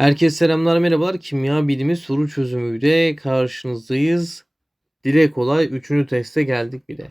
Herkese selamlar, merhabalar. Kimya bilimi soru çözümüyle karşınızdayız. Dile kolay 3. teste geldik bile.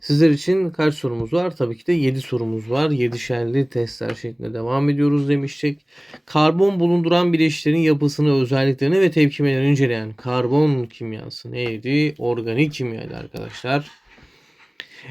Sizler için kaç sorumuz var? Tabii ki de 7 sorumuz var. 7'şerli testler şeklinde devam ediyoruz demiştik. Karbon bulunduran bileşiklerin yapısını, özelliklerini ve tepkimelerini inceleyen karbon kimyası neydi? Organik kimyaydı arkadaşlar.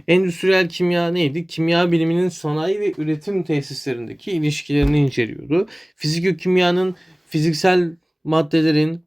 Endüstriyel kimya neydi? Kimya biliminin sanayi ve üretim tesislerindeki ilişkilerini inceliyordu. Fizikokimyanın fiziksel maddelerin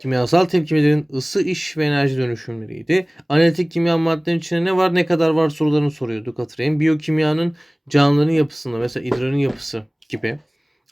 kimyasal tepkimelerin ısı, iş ve enerji dönüşümleriydi. Analitik kimya maddelerin içinde ne var ne kadar var sorularını soruyorduk hatırlayın. Biyokimyanın canlıların yapısında mesela idrarın yapısı gibi.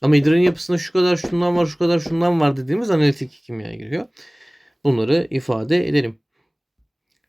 Ama idrarın yapısında şu kadar şundan var şu kadar şundan var dediğimiz analitik kimyaya giriyor. Bunları ifade edelim.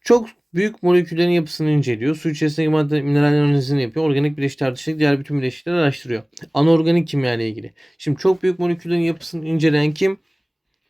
Çok büyük moleküllerin yapısını inceliyor. Su içerisindeki madde mineral analizini yapıyor. Organik bileşikler dışındaki diğer bütün bileşikleri araştırıyor. Anorganik kimya ile ilgili. Şimdi çok büyük moleküllerin yapısını inceleyen kim?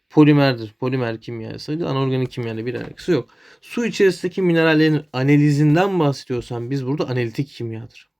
Polimerdir. Polimer kimyasıydı. Anorganik kimya ile bir alakası yok. Su içerisindeki minerallerin analizinden bahsediyorsan biz burada analitik kimyadır.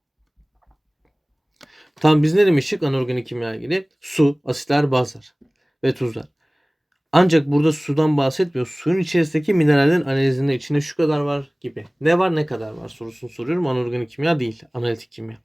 Tam biz ne demiştik anorganik kimya ilgili? Su, asitler, bazlar ve tuzlar. Ancak burada sudan bahsetmiyor. Suyun içerisindeki minerallerin analizinde içinde şu kadar var gibi. Ne var ne kadar var sorusunu soruyorum. Anorganik kimya değil. Analitik kimya.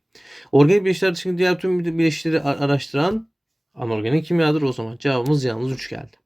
Organik bileşikler dışında diğer tüm bileşikleri araştıran anorganik kimyadır o zaman. Cevabımız yalnız 3 geldi.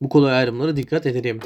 Bu kolay ayrımlara dikkat edelim.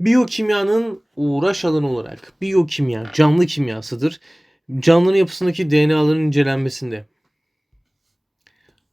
Biyokimyanın uğraş alanı olarak biyokimya canlı kimyasıdır. Canlının yapısındaki DNA'ların incelenmesinde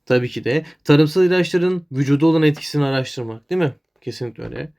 Tabii ki de tarımsal ilaçların vücuda olan etkisini araştırmak değil mi? Kesinlikle öyle.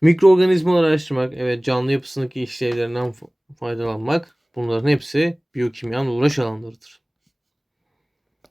Mikroorganizmaları araştırmak, evet canlı yapısındaki işlevlerinden faydalanmak bunların hepsi biyokimyanın uğraş alanlarıdır.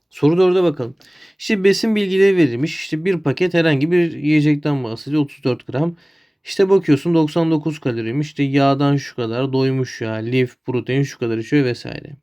Soru 4'e bakalım. İşte besin bilgileri verilmiş. İşte bir paket herhangi bir yiyecekten bahsediyor. 34 gram. İşte bakıyorsun 99 kaloriymiş. İşte yağdan şu kadar, doymuş yağ, lif, protein şu kadar içiyor vesaire.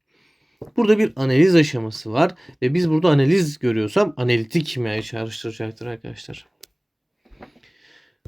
Burada bir analiz aşaması var ve biz burada analiz görüyorsam analitik kimyayı çağrıştıracaktır arkadaşlar.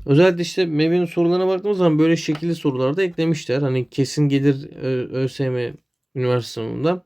Özellikle işte meyvenin sorularına baktığımız zaman böyle şekilli sorular da eklemişler. Hani kesin gelir ÖSYM üniversite sınavında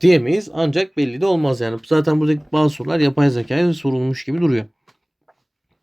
diyemeyiz. Ancak belli de olmaz yani. Zaten buradaki bazı sorular yapay zekaya sorulmuş gibi duruyor.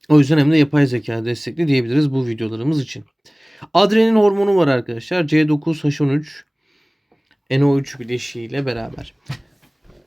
O yüzden hem de yapay zeka destekli diyebiliriz bu videolarımız için. Adrenin hormonu var arkadaşlar. C9H13 NO3 bileşiğiyle beraber.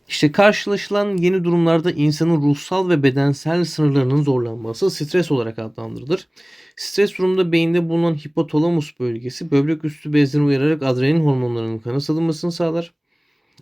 İşte karşılaşılan yeni durumlarda insanın ruhsal ve bedensel sınırlarının zorlanması stres olarak adlandırılır. Stres durumunda beyinde bulunan hipotalamus bölgesi böbrek üstü bezini uyararak adrenalin hormonlarının kana salınmasını sağlar.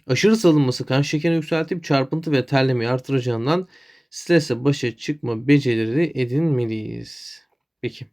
Aşırı salınması kan şekerini yükseltip çarpıntı ve terlemeyi artıracağından stresle başa çıkma becerileri edinmeliyiz. Peki.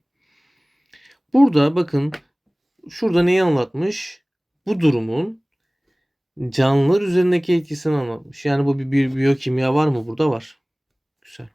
Burada bakın şurada neyi anlatmış? Bu durumun canlılar üzerindeki etkisini anlatmış. Yani bu bir, bir biyokimya var mı? Burada var. Güzel.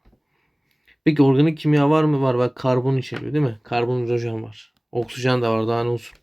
Peki organik kimya var mı? Var. Bak karbon içeriyor değil mi? Karbon hidrojen var. Oksijen de var. Daha ne olsun.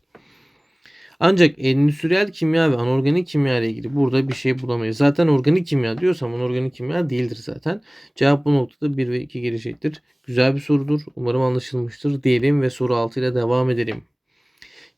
Ancak endüstriyel kimya ve anorganik kimya ile ilgili burada bir şey bulamayız. Zaten organik kimya diyorsam anorganik kimya değildir zaten. Cevap bu noktada 1 ve 2 gelecektir. Güzel bir sorudur. Umarım anlaşılmıştır diyelim ve soru 6 ile devam edelim.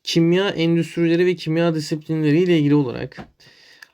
Kimya endüstrileri ve kimya disiplinleri ile ilgili olarak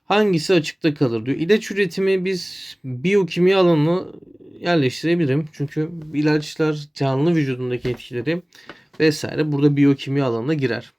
hangisi açıkta kalır diyor. İlaç üretimi biz biyokimya alanına yerleştirebilirim. Çünkü ilaçlar canlı vücudundaki etkileri vesaire burada biyokimya alanına girer.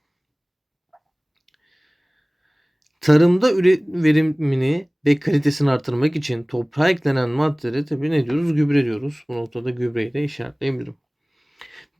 Tarımda verimini ve kalitesini artırmak için toprağa eklenen maddeleri tabii ne diyoruz? Gübre diyoruz. Bu noktada gübreyi de işaretleyebilirim.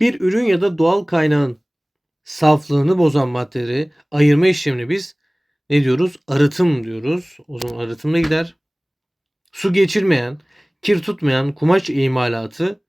Bir ürün ya da doğal kaynağın saflığını bozan maddeleri ayırma işlemini biz ne diyoruz? Arıtım diyoruz. O zaman arıtımda gider. Su geçirmeyen, kir tutmayan kumaş imalatı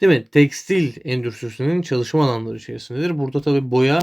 değil mi? Tekstil endüstrisinin çalışma alanları içerisindedir. Burada tabi boya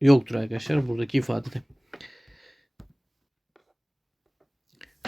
yoktur arkadaşlar. Buradaki ifadede.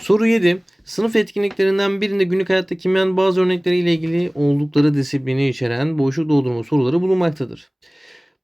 Soru 7. Sınıf etkinliklerinden birinde günlük hayatta kimyanın bazı örnekleriyle ilgili oldukları disiplini içeren boşluk doldurma soruları bulunmaktadır.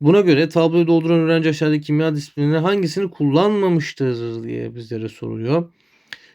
Buna göre tabloyu dolduran öğrenci aşağıdaki kimya disiplinine hangisini kullanmamıştır diye bizlere soruluyor.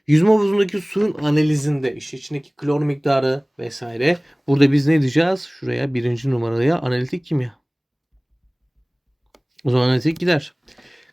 Yüzme havuzundaki suyun analizinde işte içindeki klor miktarı vesaire. Burada biz ne diyeceğiz? Şuraya birinci numaraya analitik kimya. O zaman analitik gider.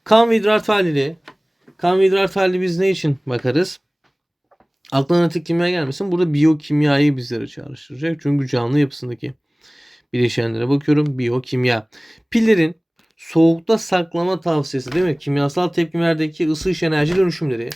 Kan ve idrar tahlili. Kan ve idrar tahlili biz ne için bakarız? Aklına analitik kimya gelmesin. Burada biyokimyayı bizlere çağrıştıracak. Çünkü canlı yapısındaki bileşenlere bakıyorum. Biyokimya. Pillerin soğukta saklama tavsiyesi değil mi? Kimyasal tepkimelerdeki ısı iş enerji dönüşümleri.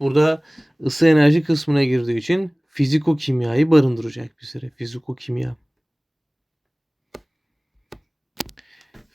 Burada ısı enerji kısmına girdiği için fizikokimyayı barındıracak bizlere. Fizikokimya.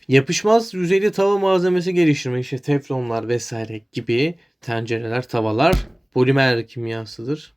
Yapışmaz yüzeyli tava malzemesi geliştirme işte teflonlar vesaire gibi tencereler, tavalar polimer kimyasıdır.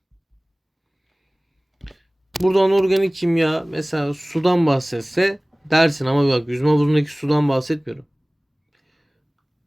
Burada anorganik kimya mesela sudan bahsetse dersin ama bak yüzme havuzundaki sudan bahsetmiyorum.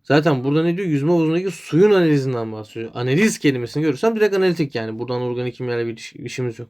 Zaten burada ne diyor? Yüzme havuzundaki suyun analizinden bahsediyor. Analiz kelimesini görürsem direkt analitik yani. Buradan organik kimyayla bir iş- işimiz yok.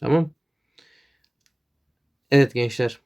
Tamam. Evet gençler.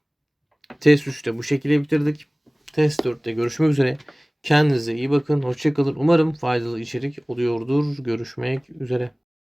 Test 3'te bu şekilde bitirdik. Test 4'te görüşmek üzere. Kendinize iyi bakın. Hoşçakalın. Umarım faydalı içerik oluyordur. Görüşmek üzere.